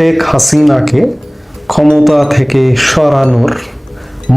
শেখ হাসিনাকে ক্ষমতা থেকে সরানোর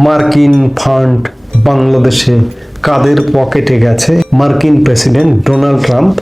মার্কিন ফান্ড বাংলাদেশে কাদের পকেটে গেছে? মার্কিন প্রেসিডেন্ট ডোনাল্ড ট্রাম্প,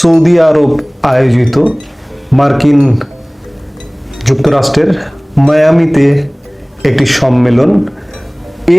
সৌদি আরব আয়োজিত মার্কিন যুক্তরাষ্ট্রের মায়ামিতে একটি সম্মেলন,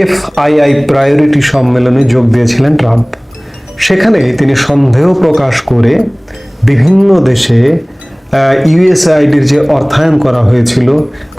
এফআইআই প্রায়োরিটি সম্মেলনে যোগ দিয়েছিলেন ট্রাম্প। সেখানে তিনি সন্দেহ প্রকাশ করে বিভিন্ন দেশে ইউএসআইডির যে অর্থায়ন করা হয়েছিল,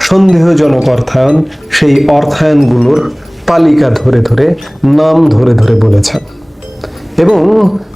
সন্দেহজনক অর্থায়ন, সেই অর্থায়নগুলোর তালিকা ধরে ধরে, নাম ধরে ধরে বলেছেন এবং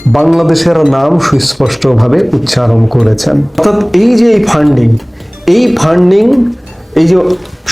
বাংলাদেশের নাম সুস্পষ্টভাবে উচ্চারণ করেছেন। অর্থাৎ এই যে এই ফান্ডিং এই ফান্ডিং এই যে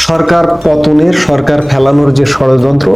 সরকার পতনের, সরকার ফেলানোর যে ষড়যন্ত্র,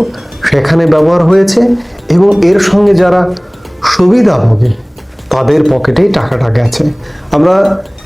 সেখানে ব্যবহার হয়েছে এবং এর সঙ্গে যারা সুবিধাভোগী, তাদের পকেটেই টাকাটা গেছে। আমরা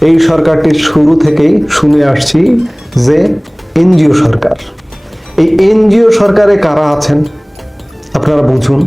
এই সরকারটির শুরু থেকেই শুনে আসছি যে এনজিও সরকার। এই এনজিও সরকারে কারা আছেন? আপনারা বুঝুন।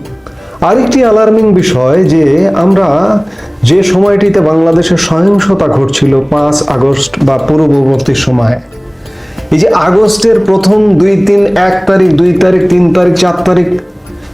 আরেকটি অ্যালার্মিং বিষয় যে আমরা যে সময়টিতে বাংলাদেশে সহিংসতা ঘটছিল পাঁচ আগস্ট বা পূর্ববর্তী সময়, এই যে আগস্টের প্রথম দুই তিন এক তারিখ, দুই তারিখ, তিন তারিখ, চার তারিখ,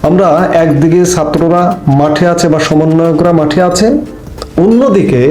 আমরা একদিকে ছাত্ররা মাঠে আছে বা সমন্বয়করা মাঠে আছে, অন্যদিকে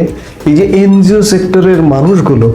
এই যে এনজিও সেক্টরের মানুষগুলো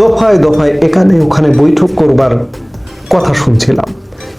দফায় দফায় এখানে ওখানে বৈঠক করবার কথা শুনছিলাম,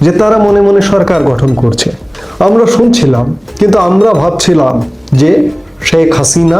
যে তারা মনে মনে সরকার গঠন করছে। আমরা শুনছিলাম, কিন্তু আমরা ভাবছিলাম যে শেখ হাসিনা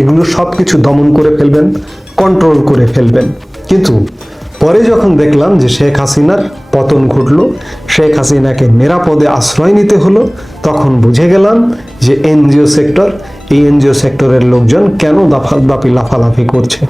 এগুলো সব কিছু দমন করে ফেলবেন কন্ট্রোল করে ফেলবেন। কিন্তু পরে যখন দেখলাম যে শেখ হাসিনার পতন ঘটলো, শেখ হাসিনাকে নিরাপদে আশ্রয় নিতে হলো, তখন বুঝে গেলাম যে এনজিও সেক্টর এই এনজিও সেক্টরের লোকজন কেন দাফাদাপি লাফালাফি করছে?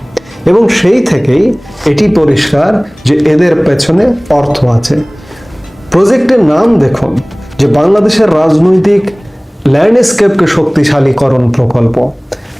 এবং সেই থেকেই এটি পরিষ্কার যে এদের পেছনে অর্থ আছে। প্রজেক্টের নাম দেখুন, যে বাংলাদেশের রাজনৈতিক ল্যান্ডস্কেপকে শক্তিশালীকরণ প্রকল্প।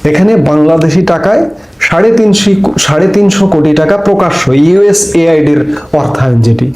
এখানে বাংলাদেশি টাকায় সাড়ে তিনশো সাড়ে তিনশো কোটি টাকা প্রকাশ্য ইউএসএআইডির অর্থায়ন যেটি,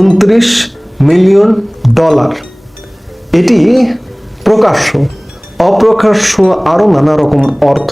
উনত্রিশ মিলিয়ন ডলার। এটি প্রকাশ্য। অপ্রকাশ্য আরও নানা রকম অর্থ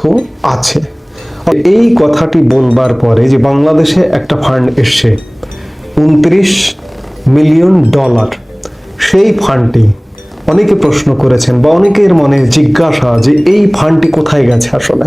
আছে। এই কথাটি বলবার পরে যে বাংলাদেশে একটা ফান্ড এসছে, উনত্রিশ মিলিয়ন ডলার। সেই ফান্ডটি অনেকে প্রশ্ন করেছেন বা অনেকের মনে জিজ্ঞাসা যে এই ফান্ডটি কোথায় গেছে আসলে?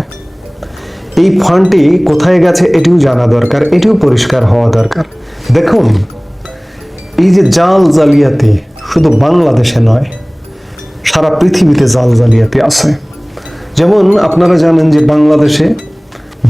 এই ফান্ডটি কোথায় গেছে এটিও জানা দরকার, এটিও পরিষ্কার হওয়া দরকার। দেখুন, এই যে জাল জালিয়াতি শুধু বাংলাদেশে নয় সারা পৃথিবীতে জাল জালিয়াতি আছে। যেমন আপনারা জানেন যে বাংলাদেশে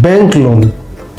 ব্যাংক লোন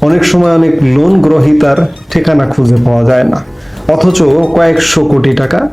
অনেক সময় অনেক লোন গ্রহীতার ঠিকানা খুঁজে পাওয়া যায় না। অথচ কয়েকশো কোটি টাকা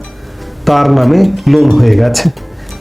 তার নামে লোন হয়ে গেছে।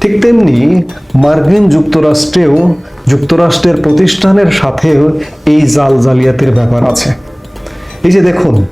ঠিক তেমনি মার্কিন যুক্তরাষ্ট্রেও যুক্তরাষ্ট্রের প্রতিষ্ঠানের সাথেও এই জাল জালিয়াতির ব্যাপার আছে। এই যে দেখুন,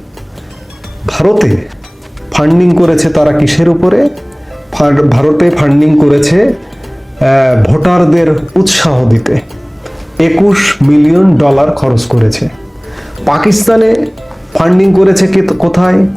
ভারতে ফান্ডিং করেছে তারা কিসের উপরে? ভারতে ফান্ডিং করেছে ভোটারদের উৎসাহ দিতে। একুশ মিলিয়ন ডলার খরচ করেছে। পাকিস্তানে ফান্ডিং করেছে কে- কোথায়?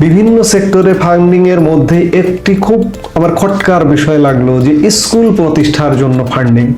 বিভিন্ন সেক্টরে ফান্ডিং এর মধ্যে একটি খুব আমার খটকার বিষয় লাগল যে স্কুল প্রতিষ্ঠার জন্য ফান্ডিং।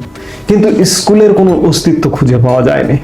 কিন্তু স্কুলের কোনো অস্তিত্ব খুঁজে পাওয়া যায়নি।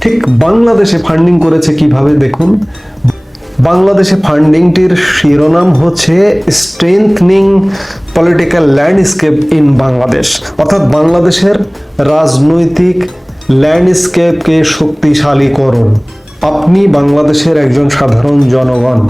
ঠিক বাংলাদেশে ফান্ডিং করেছে কীভাবে দেখুন? বাংলাদেশে ফান্ডিংটির শিরোনাম হচ্ছে strengthening political landscape in Bangladesh অর্থাৎ বাংলাদেশের রাজনৈতিক ল্যান্ডস্কেপকে শক্তিশালীকরণ। আপনি বাংলাদেশের একজন সাধারণ জনগণ।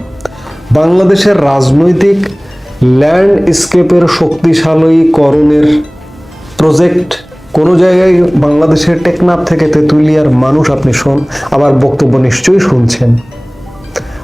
বাংলাদেশের রাজনৈতিক ল্যান্ডস্কেপের শক্তিশালীকরণের প্রজেক্ট কোনো জায়গায় বাংলাদেশের টেকনাফ থেকে তেঁতুলিয়ার মানুষ, আপনি শোন আবার বক্তব্য নিশ্চয়ই শুনছেন।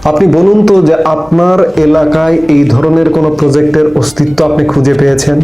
আপনি বলুন তো যে আপনার এলাকায় এই ধরনের কোনো প্রজেক্টের অস্তিত্ব আপনি খুঁজে পেয়েছেন?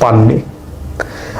পাননি।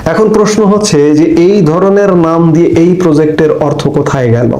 এখন প্রশ্ন হচ্ছে যে এই ধরনের নাম দিয়ে এই প্রজেক্টের অর্থ কোথায় গেল?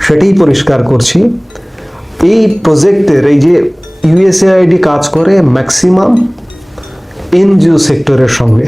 সেটাই পরিষ্কার করছি। এই প্রজেক্টের এই যে ইউএসএআইডি কাজ করে ম্যাক্সিমাম এনজিও সেক্টরের সঙ্গে।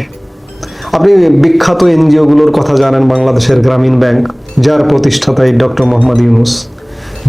আপনি বিখ্যাত এনজিওগুলোর কথা জানেন, বাংলাদেশের গ্রামীণ ব্যাংক, যার প্রতিষ্ঠাতাই ডক্টর মোহাম্মদ ইউনুস।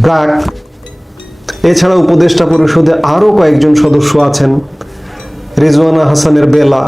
ব্র্যাক। এছাড়া উপদেষ্টা পরিষদে আরও কয়েকজন সদস্য আছেন। রেজওয়ানা হাসানের বেলা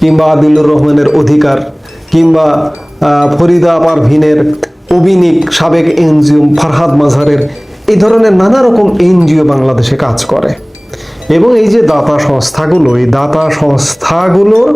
কিংবা আদিলুর রহমানের অধিকার কিংবা ফরিদা পারভিনের অবিনিক সাবেক এনজিও ফারহাদ মাঝারের এই ধরনের নানা রকম এনজিও বাংলাদেশে কাজ করে। এবং এই যে দাতা সংস্থাগুলো, এই দাতা সংস্থাগুলোর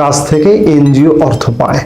কাছ থেকে এনজিও অর্থ পায়।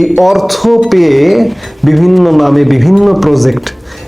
এই অর্থ পেয়ে বিভিন্ন নামে বিভিন্ন প্রজেক্ট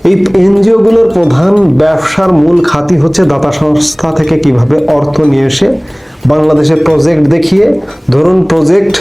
এই এনজিওগুলোর প্রধান ব্যবসার মূল খাতি হচ্ছে দাতা সংস্থা থেকে কীভাবে অর্থ নিয়ে এসে বাংলাদেশে প্রজেক্ট দেখিয়ে, ধরুন প্রজেক্ট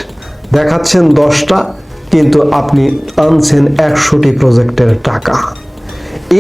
দেখাচ্ছেন দশটা, কিন্তু আপনি আনছেন একশোটি প্রজেক্টের টাকা।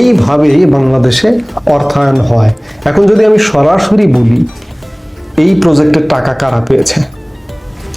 এইভাবেই বাংলাদেশে অর্থায়ন হয়। এখন যদি আমি সরাসরি বলি, এই প্রজেক্টের টাকা কারা পেয়েছে?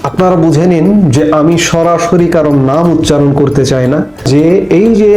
আপনারা বুঝে নিন যে আমি সরাসরি কারণ নাম উচ্চারণ করতে চাই না। যে এই যে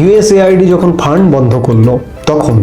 ইউএসএআইডি যখন ফান্ড বন্ধ করল, তখন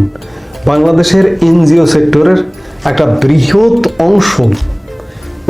বাংলাদেশের এনজিও সেক্টরের একটা বৃহৎ অংশ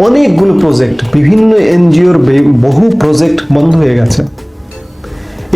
অনেকগুলো প্রজেক্ট বিভিন্ন এনজিওর বহু প্রজেক্ট বন্ধ হয়ে গেছে।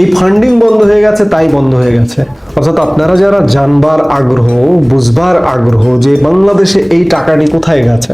এই ফান্ডিং বন্ধ হয়ে গেছে, তাই বন্ধ হয়ে গেছে। অর্থাৎ আপনারা যারা জানবার আগ্রহ, বুঝবার আগ্রহ যে বাংলাদেশে এই টাকাটি কোথায় গেছে,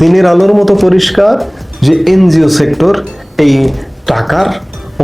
দিনের আলোর মতো পরিষ্কার যে এনজিও সেক্টর এই টাকার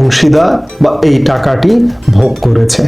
অংশীদার বা এই টাকাটি ভোগ করেছে।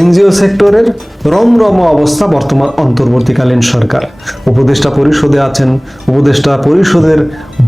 এনজিও সেক্টরের রমরম অবস্থা বর্তমান অন্তর্বর্তীকালীন সরকার। উপদেষ্টা পরিষদে আছেন, উপদেষ্টা পরিষদের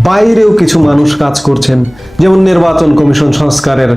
বাইরেও কিছু মানুষ কাজ করছেন, যেমন নির্বাচন কমিশন সংস্কারের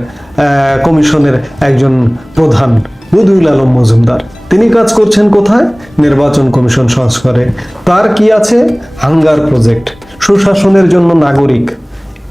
কমিশনের একজন প্রধান বদিউল আলম মজুমদার। তিনি কাজ করছেন কোথায়? নির্বাচন কমিশন সংস্কারে। তার কি আছে? Hunger project. সুশাসনের জন্য নাগরিক।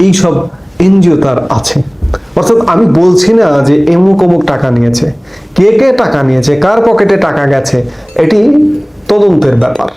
এইসব এনজিও তার আছে। অর্থাৎ আমি বলছি না যে এমুক অমুক টাকা নিয়েছে। কে কে টাকা নিয়েছে? কার পকেটে টাকা গেছে? এটি তদন্তের ব্যাপার।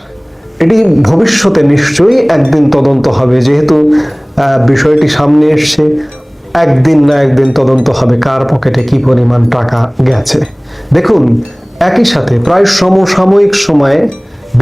এটি ভবিষ্যতে নিশ্চয়ই একদিন তদন্ত হবে, যেহেতু বিষয়টি সামনে এসছে। একদিন না একদিন তদন্ত হবে কার পকেটে কি পরিমাণ টাকা গেছে। দেখুন, একই সাথে প্রায় সমসাময়িক সময়ে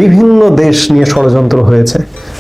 বিভিন্ন দেশ নিয়ে ষড়যন্ত্র হয়েছে।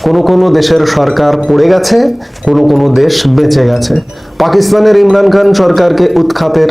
কোনো কোনো দেশের সরকার পড়ে গেছে, কোনো কোনো দেশ বেঁচে গেছে। পাকিস্তানের ইমরান খান সরকারকে উৎখাতের,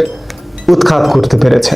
উৎখাত করতে পেরেছে।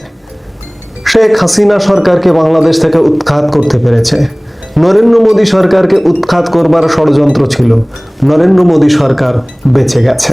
শেখ হাসিনা সরকারকে বাংলাদেশ থেকে উৎখাত করতে পেরেছে। নরেন্দ্র মোদী সরকারকে উৎখাত করবার ষড়যন্ত্র ছিল। নরেন্দ্র মোদী সরকার বেঁচে গেছে।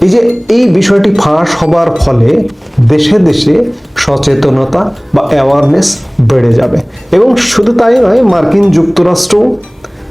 এই যে এই বিষয়টি ফাঁস হবার ফলে দেশে দেশে সচেতনতা বা অ্যাওয়ারনেস বেড়ে যাবে। এবং শুধু তাই নয়, মার্কিন যুক্তরাষ্ট্রও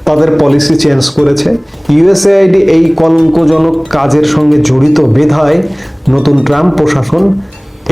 তাদের পলিসি চেঞ্জ করেছে। ইউএসএআইডি এই কলঙ্কজনক কাজের সঙ্গে জড়িত বেধায় নতুন ট্রাম্প প্রশাসন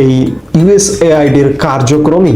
এই ইউএসএআইডির কার্যক্রমই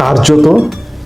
কার্যত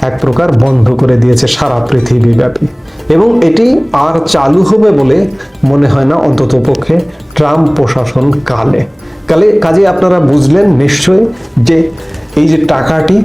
এক প্রকার বন্ধ করে দিয়েছে সারা পৃথিবী ব্যাপী এবং এটি আর চালু হবে বলে মনে হয় না অন্তত পক্ষে ট্রাম্প প্রশাসন কালে। কালে কাজে আপনারা বুঝলেন নিশ্চয়ই যে এই যে টাকাটি,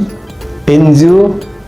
এনজিও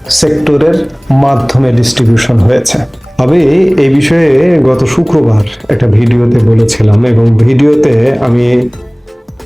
সেক্টরের মাধ্যমে ডিস্ট্রিবিউশন হয়েছে। তবে এই বিষয়ে গত শুক্রবার একটা ভিডিওতে বলেছিলাম এবং ভিডিওতে আমি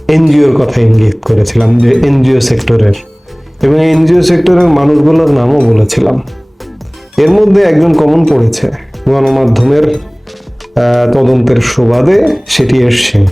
এনজিওর কথা ইঙ্গিত করেছিলাম যে এনজিও সেক্টরের। এবং এনজিও সেক্টরের মানুষগুলোর নামও বলেছিলাম। এর মধ্যে একজন কমন পড়েছে। গণমাধ্যমের তদন্তের সুবাদে সেটি এসছে।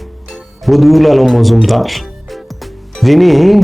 বদিউল আলম মজুমদার। যিনি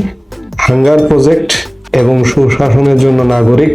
হাঙ্গার প্রজেক্ট এবং সুশাসনের জন্য নাগরিক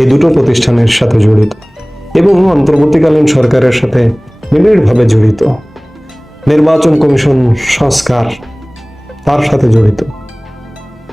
এই দুটো প্রতিষ্ঠানের সাথে জড়িত এবং অন্তর্বর্তীকালীন সরকারের সাথে নিবিড়ভাবে জড়িত। নির্বাচন কমিশন সংস্কার তার সাথে জড়িত।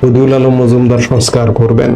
বদিউল আলম মজুমদার সংস্কার করবেন।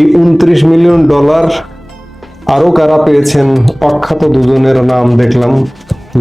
এই উনত্রিশ মিলিয়ন ডলার আরও কারা পেয়েছেন অখ্যাত দুজনের নাম দেখলাম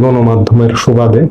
গণমাধ্যমের সুবাদে।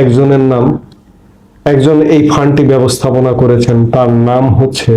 একজনের নাম একজন এই ফান্ডটি ব্যবস্থাপনা করেছেন, তার নাম হচ্ছে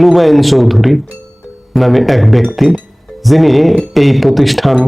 লুবাইন চৌধুরী নামে এক ব্যক্তি, যিনি এই প্রতিষ্ঠান,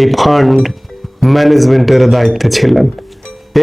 এই ফান্ড ম্যানেজমেন্টের দায়িত্বে ছিলেন।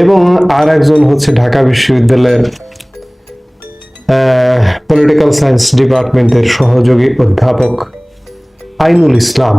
এবং আর একজন হচ্ছে ঢাকা বিশ্ববিদ্যালয়ের পলিটিক্যাল সায়েন্স ডিপার্টমেন্টের সহযোগী অধ্যাপক আইনুল ইসলাম।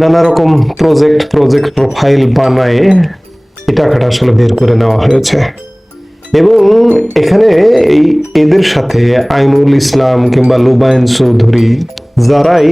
নানা রকম প্রজেক্ট প্রজেক্ট প্রোফাইল বানায় এই টাকাটা আসলে বের করে নেওয়া হয়েছে। এবং এখানে এই এদের সাথে আইনুল ইসলাম কিংবা লুবাইন চৌধুরী, যারাই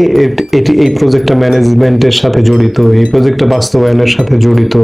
এটি এই প্রজেক্টটা ম্যানেজমেন্টের সাথে জড়িত, এই প্রজেক্টটা বাস্তবায়নের সাথে জড়িত,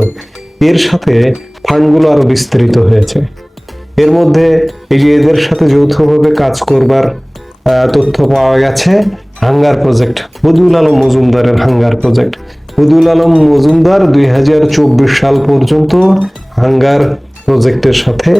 এর সাথে ফান্ডগুলো আরও বিস্তৃত হয়েছে। এর মধ্যে এই যে এদের সাথে যৌথভাবে কাজ করবার তথ্য পাওয়া গেছে, হাঙ্গার প্রজেক্ট বদিউল আলম মজুমদারের হাঙ্গার প্রজেক্ট। বদিউল আলম মজুমদার দুই সাল পর্যন্ত হাঙ্গার প্রজেক্টের সাথে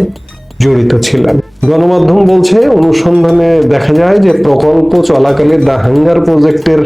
জড়িত ছিলেন। গণমাধ্যম বলছে, অনুসন্ধানে দেখা যায় যে প্রকল্প চলাকালে দ্য হাঙ্গার প্রজেক্টের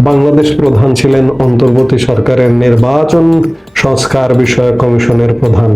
বাংলাদেশ প্রধান ছিলেন অন্তর্বর্তী সরকারের নির্বাচন সংস্কার বিষয়ক কমিশনের প্রধান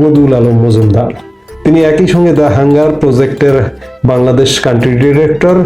বদুল আলম মজুমদার। তিনি একই সঙ্গে দ্য হাঙ্গার প্রজেক্টের বাংলাদেশ কান্ট্রি ডিরেক্টর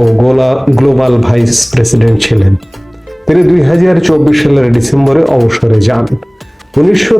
ও গোলা গ্লোবাল ভাইস প্রেসিডেন্ট ছিলেন। তিনি দুই সালের ডিসেম্বরে অবসরে যান। উনিশশো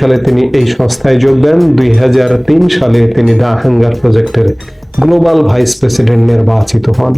সালে তিনি এই সংস্থায় যোগ দেন। দুই সালে তিনি দা হাঙ্গার প্রজেক্টের গ্লোবাল ভাইস প্রেসিডেন্ট নির্বাচিত হন।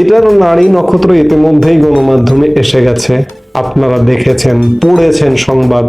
এটার নারী নক্ষত্র ইতিমধ্যেই গণমাধ্যমে এসে গেছে। আপনারা দেখেছেন, পড়েছেন সংবাদ।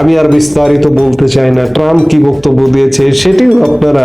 আমি আর বিস্তারিত বলতে চাই না। ট্রাম্প কি বক্তব্য দিয়েছে সেটিও আপনারা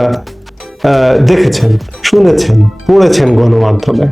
দেখেছেন, শুনেছেন, পড়েছেন গণমাধ্যমে।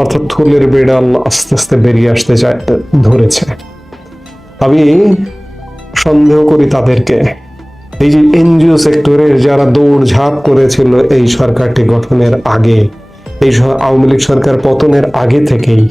অর্থাৎ থুলের বেড়াল আস্তে আস্তে বেরিয়ে আসতে চায় ধরেছে। আমি সন্দেহ করি তাদেরকে। এই যে এনজিও সেক্টরের যারা দৌড়ঝাঁপ করেছিল এই সরকারটি গঠনের আগে, এই আওয়ামী লীগ সরকার পতনের আগে থেকেই,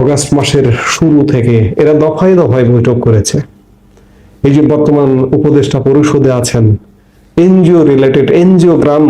আগস্ট মাসের শুরু থেকে এরা দফায় দফায় বৈঠক করেছে। এই যে বর্তমান উপদেষ্টা পরিষদে আছেন, এনজিও রিলেটেড এনজিও গ্রাম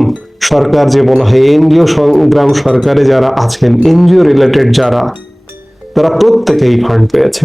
সরকার যে বলা হয়, এনজিও গ্রাম সরকারে যারা আছেন, এনজিও রিলেটেড যারা, তারা প্রত্যেকেই ফান্ড পেয়েছে।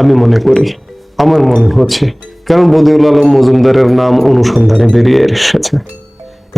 আমি মনে করি, আমার মনে হচ্ছে, কারণ বদিউল আলম মজুমদারের নাম অনুসন্ধানে বেরিয়ে এসেছে।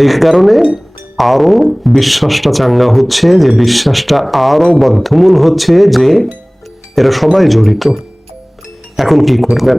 এই কারণে আরও বিশ্বাসটা চাঙ্গা হচ্ছে, যে বিশ্বাসটা আরও বদ্ধমূল হচ্ছে, যে এরা সবাই জড়িত। এখন কি করবেন?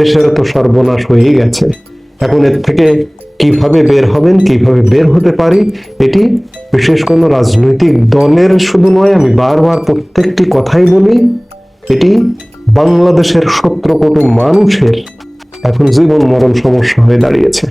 দেশের তো সর্বনাশ হয়েই গেছে। এখন এর থেকে কীভাবে বের হবেন, কীভাবে বের হতে পারি, এটি বিশেষ কোনো রাজনৈতিক দলের শুধু নয়, আমি বারবার প্রত্যেকটি কথাই বলি, এটি বাংলাদেশের সতেরো কোটি মানুষের এখন জীবন মরণ সমস্যা হয়ে দাঁড়িয়েছে।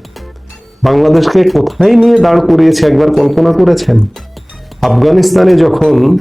বাংলাদেশকে কোথায় নিয়ে দাঁড় করিয়েছে একবার কল্পনা করেছেন? আফগানিস্তানে যখন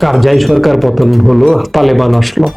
কারজাই সরকার পতন হলো, তালেবান আসলো।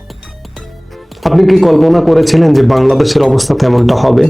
আপনি কি কল্পনা করেছিলেন যে বাংলাদেশের অবস্থা তেমনটা হবে?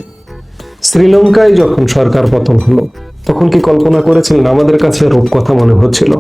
শ্রীলঙ্কায় যখন সরকার পতন হলো, তখন কি কল্পনা করেছিলেন আমাদের কাছে রূপকথা মনে হচ্ছিল?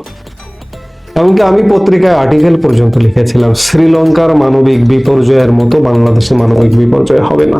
এমনকি আমি পত্রিকায় আর্টিকেল পর্যন্ত লিখেছিলাম, শ্রীলঙ্কার মানবিক বিপর্যয়ের মতো বাংলাদেশে মানবিক বিপর্যয় হবে না।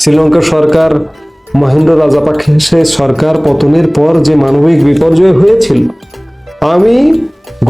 শ্রীলঙ্কার সরকার মহেন্দ্র রাজাপাক্ষে সরকার পতনের পর যে মানবিক বিপর্যয় হয়েছিল, আমি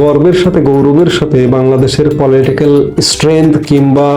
গর্বের সাথে, গৌরবের সাথে বাংলাদেশের পলিটিক্যাল স্ট্রেংথ কিংবা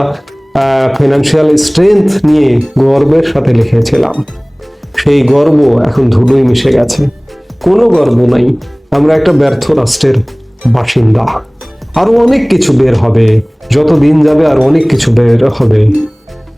ফিনান্সিয়াল স্ট্রেংথ নিয়ে গর্বের সাথে লিখেছিলাম। সেই গর্ব এখন ধুলোয় মিশে গেছে। কোনো গর্ব নাই। আমরা একটা ব্যর্থ রাষ্ট্রের বাসিন্দা। আরও অনেক কিছু বের হবে। যত দিন যাবে আর অনেক কিছু বের হবে।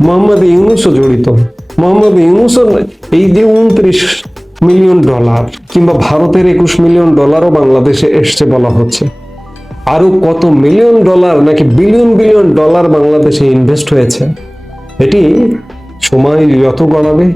মোহাম্মদ ইউনুসও জড়িত। মোহাম্মদ ইউনুসও এই যে উনত্রিশ মিলিয়ন ডলার কিংবা ভারতের একুশ মিলিয়ন ডলারও বাংলাদেশে এসছে বলা হচ্ছে। আরও কত মিলিয়ন ডলার নাকি বিলিয়ন বিলিয়ন ডলার বাংলাদেশে ইনভেস্ট হয়েছে, এটি সময় যত গড়াবে,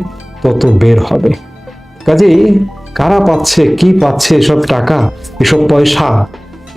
তত বের হবে। কাজেই কারা পাচ্ছে, কি পাচ্ছে এসব টাকা, এসব পয়সা,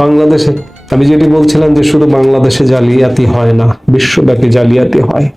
বাংলাদেশে? আমি যেটি বলছিলাম যে শুধু বাংলাদেশে জালিয়াতি হয় না, বিশ্বব্যাপী জালিয়াতি হয়।